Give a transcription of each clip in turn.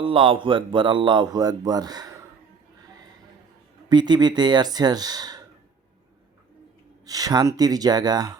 আল্লাহু একবার আল্লাহু একবার পৃথিবীতে আসছে শান্তির জায়গা।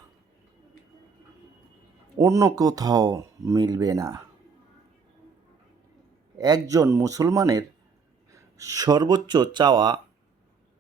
অন্য কোথাও মিলবে না। একজন মুসলমানের সর্বোচ্চ চাওয়া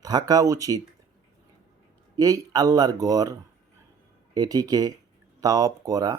থাকা উচিত। এই আল্লাহর গড় এটিকে তাওয়াপ করা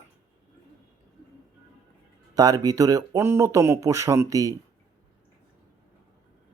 তার ভিতরে অন্যতম প্রশান্তি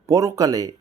পরকালে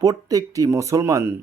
প্রত্যেকটি মুসলমান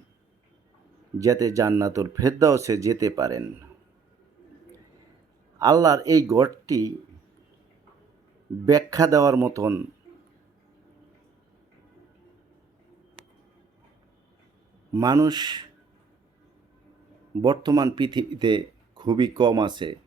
যাতে জান্নাতুল ফেরদাউসে যেতে পারেন। আল্লাহর এই গড়টি ব্যাখ্যা দেওয়ার মতন মানুষ বর্তমান পৃথিবীতে খুবই কম আছে।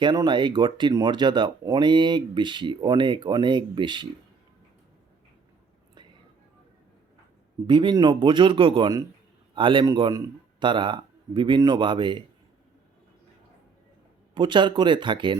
কেননা এই গড়টির মর্যাদা অনেক বেশি, অনেক অনেক বেশি। বিভিন্ন বুজুর্গগণ, আলেমগণ, তারা বিভিন্নভাবে প্রচার করে থাকেন,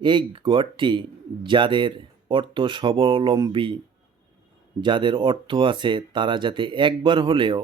এই গড়টি যাদের অর্থ স্বাবলম্বী, যাদের অর্থ আছে তারা যাতে একবার হলেও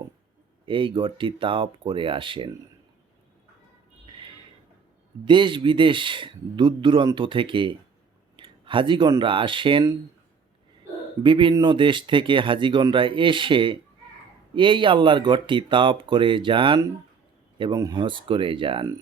এই গড়টি তাপ করে আসেন। দেশ বিদেশ দূর দূরান্ত থেকে হাজিগণরা আসেন। বিভিন্ন দেশ থেকে হাজিগণরা এসে এই আল্লাহর ঘরটি তাপ করে যান এবং হজ করে যান।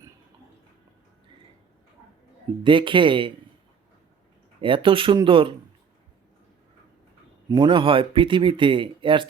দেখে এত সুন্দর মনে হয় পৃথিবীতে এর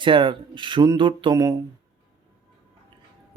সুন্দরতম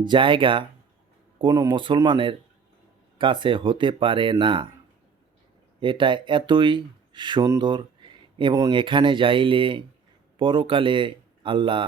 জায়গা কোনো মুসলমানের কাছে হতে পারে না। এটা এতই সুন্দর এবং এখানে যাইলে পরকালে আল্লাহ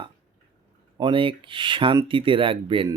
অনেক শান্তিতে রাখবেন।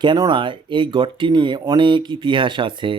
কেননা এই গড়টি নিয়ে অনেক ইতিহাস আছে,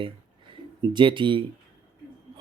যেটি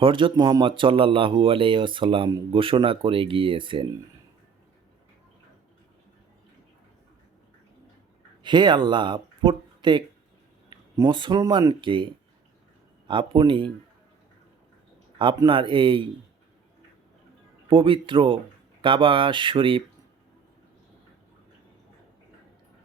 হরজত মোহাম্মদ সাল্লাহু আলাইসাল্লাম ঘোষণা করে গিয়েছেন। হে আল্লাহ প্রত্যেক মুসলমানকে আপনি আপনার এই পবিত্র কাবা শরীফ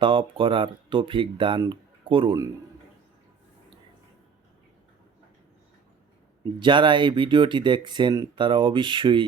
তপ করার তৌফিক দান করুন। যারা এই ভিডিওটি দেখছেন, তারা অবশ্যই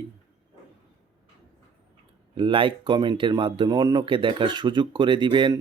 লাইক কমেন্টের মাধ্যমে অন্যকে দেখার সুযোগ করে দিবেন।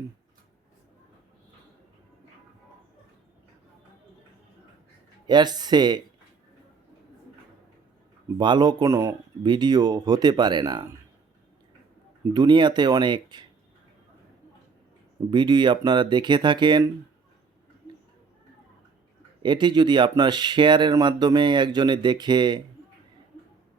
এর ভালো কোনো ভিডিও হতে পারে না। দুনিয়াতে অনেক ভিডিও আপনারা দেখে থাকেন। এটি যদি আপনার শেয়ারের মাধ্যমে একজনে দেখে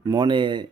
মনে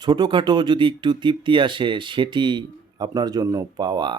ছোটোখাটো যদি একটু তৃপ্তি আসে, সেটি আপনার জন্য পাওয়া।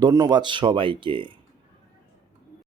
ধন্যবাদ সবাইকে।